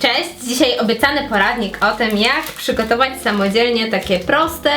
Cześć! Dzisiaj obiecany poradnik o tym, jak przygotować samodzielnie takie proste,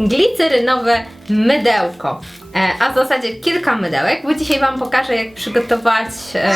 glicerynowe mydełko. E, a w zasadzie kilka mydełek, bo dzisiaj Wam pokażę, jak przygotować e,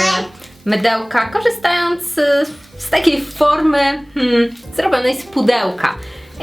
mydełka, korzystając e, z takiej formy hmm, zrobionej z pudełka.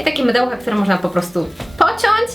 I takie mydełka, które można po prostu pociąć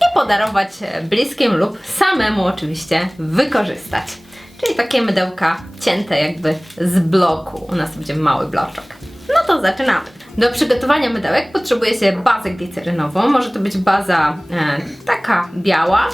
i podarować bliskim lub samemu oczywiście wykorzystać. Czyli takie mydełka cięte jakby z bloku. U nas to będzie mały bloczek. No to zaczynamy. Do przygotowania mydełek potrzebuje się bazę glicerynową. Może to być baza e, taka biała,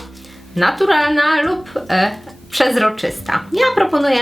naturalna lub e, przezroczysta. Ja proponuję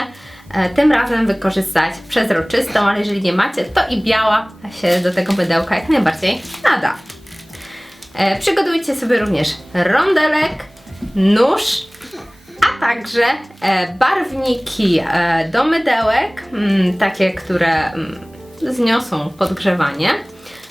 e, tym razem wykorzystać przezroczystą, ale jeżeli nie macie, to i biała się do tego mydełka jak najbardziej nada. E, przygotujcie sobie również rondelek, nóż, także e, barwniki e, do mydełek, mm, takie, które mm, zniosą podgrzewanie,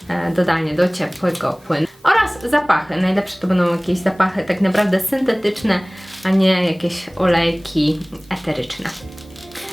e, dodanie do ciepłego płynu oraz zapachy. Najlepsze to będą jakieś zapachy tak naprawdę syntetyczne, a nie jakieś olejki eteryczne.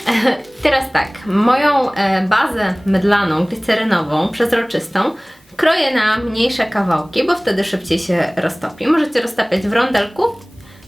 Teraz tak, moją bazę mydlaną, glicerynową, przezroczystą kroję na mniejsze kawałki, bo wtedy szybciej się roztopi. Możecie roztapiać w rondelku,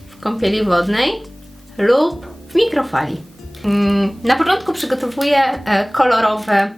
w kąpieli wodnej lub w mikrofali. Mm, Na początku przygotowuję e, kolorowe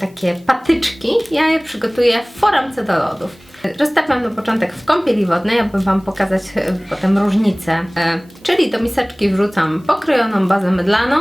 takie patyczki. Ja je przygotuję w foremce do lodów. Roztapiam na początek w kąpieli wodnej, aby Wam pokazać e, potem różnicę. E, Czyli do miseczki wrzucam pokrojoną bazę mydlaną,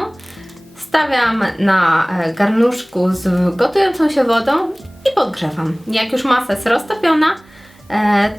stawiam na garnuszku z gotującą się wodą i podgrzewam. Jak już masa jest roztopiona,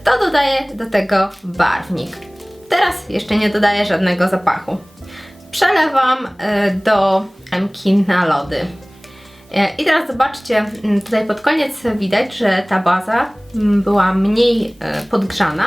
to dodaję do tego barwnik. Teraz jeszcze nie dodaję żadnego zapachu. Przelewam e, do emki na lody. E, I teraz zobaczcie, tutaj pod koniec widać, że ta baza była mniej e, podgrzana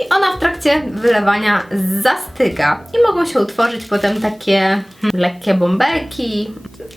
i ona w trakcie wylewania zastyga i mogą się utworzyć potem takie lekkie bąbelki.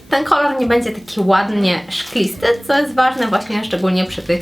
Ten kolor nie będzie taki ładnie szklisty, co jest ważne właśnie szczególnie przy tych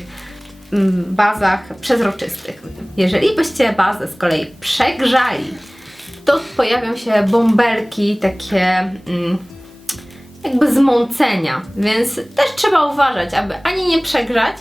bazach przezroczystych. Jeżeli byście bazę z kolei przegrzali, to pojawią się bąbelki takie mm, jakby zmącenia, więc też trzeba uważać, aby ani nie przegrzać,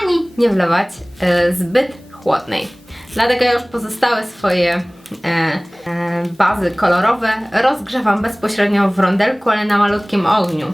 ani nie wlewać e, zbyt chłodnej. Dlatego ja już pozostałe swoje e, e, bazy kolorowe rozgrzewam bezpośrednio w rondelku, ale na malutkim ogniu.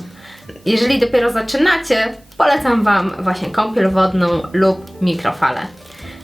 Jeżeli dopiero zaczynacie, polecam Wam właśnie kąpiel wodną lub mikrofalę.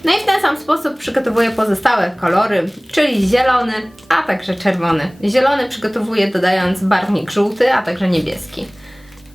No i w ten sam sposób przygotowuję pozostałe kolory, czyli zielony, a także czerwony. Zielony przygotowuję dodając barwnik żółty, a także niebieski.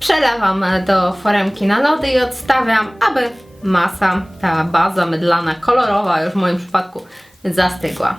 Przelewam do foremki na lody i odstawiam, aby masa, ta baza mydlana, kolorowa już w moim przypadku, zastygła.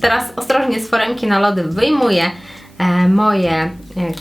Teraz ostrożnie z foremki na lody wyjmuję e, moje e,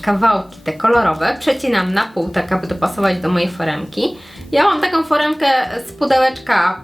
kawałki, te kolorowe, przecinam na pół, tak aby dopasować do mojej foremki. Ja mam taką foremkę z pudełeczka,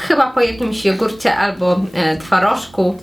chyba po jakimś jogurcie albo e, twarożku.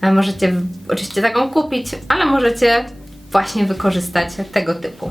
E, możecie w- oczywiście taką kupić, ale możecie właśnie wykorzystać tego typu.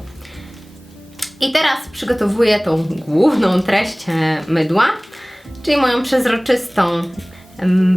I teraz przygotowuję tą główną treść e, mydła, czyli moją przezroczystą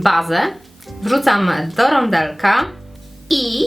bazę. Wrzucam do rondelka i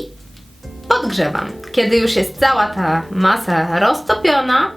podgrzewam. Kiedy już jest cała ta masa roztopiona,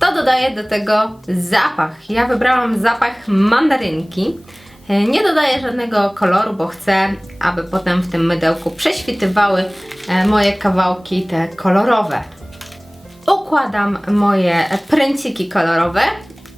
to dodaję do tego zapach. Ja wybrałam zapach mandarynki. E, Nie dodaję żadnego koloru, bo chcę, aby potem w tym mydełku prześwitywały e, moje kawałki te kolorowe układam moje pręciki kolorowe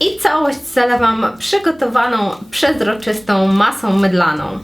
i całość zalewam przygotowaną przezroczystą masą mydlaną.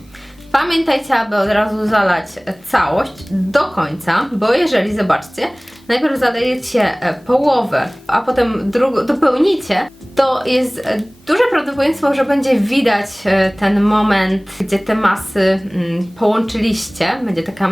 Pamiętajcie, aby od razu zalać całość do końca, bo jeżeli zobaczcie, najpierw zalejecie e, połowę, a potem drugą dopełnicie, to jest e, duże prawdopodobieństwo, że będzie widać e, ten moment, gdzie te masy mm, połączyliście. Będzie taka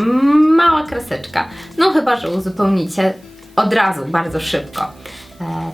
mała kreseczka. No chyba, że uzupełnicie od razu, bardzo szybko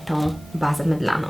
tą bazę mydlaną.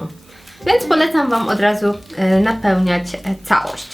Więc polecam Wam od razu napełniać całość.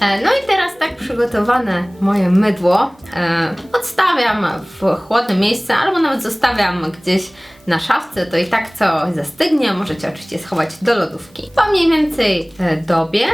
E, no i teraz tak przygotowane moje mydło e, odstawiam w chłodne miejsce albo nawet zostawiam gdzieś na szafce, to i tak co zastygnie, możecie oczywiście schować do lodówki. Po mniej więcej e, dobie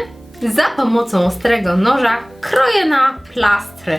za pomocą ostrego noża kroję na plastry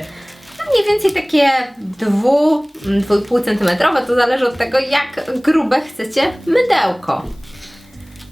No mniej więcej takie 2-2,5 cm, to zależy od tego jak grube chcecie mydełko.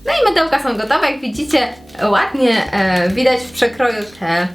No i mydełka są gotowe, jak widzicie ładnie e, widać w przekroju te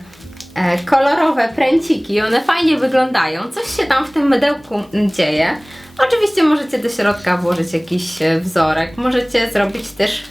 e, kolorowe pręciki, one fajnie wyglądają, coś się tam w tym mydełku mm, dzieje. Oczywiście możecie do środka włożyć jakiś e, wzorek, możecie zrobić też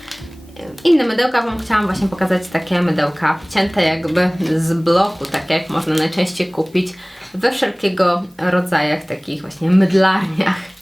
e, inne mydełka, Wam chciałam właśnie pokazać takie mydełka cięte jakby z bloku, tak jak można najczęściej kupić we wszelkiego rodzajach takich właśnie mydlarniach.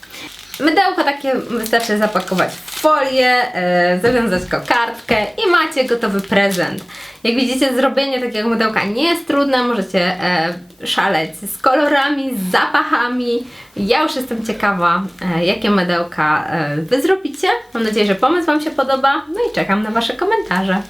Mydełko takie wystarczy zapakować w folię, e, zawiązać kokardkę i macie gotowy prezent. Jak widzicie, zrobienie takiego mydełka nie jest trudne, możecie e, szaleć z kolorami, z zapachami. Ja już jestem ciekawa, e, jakie mydełka e, Wy zrobicie. Mam nadzieję, że pomysł Wam się podoba. No i czekam na Wasze komentarze.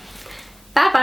Pa, pa!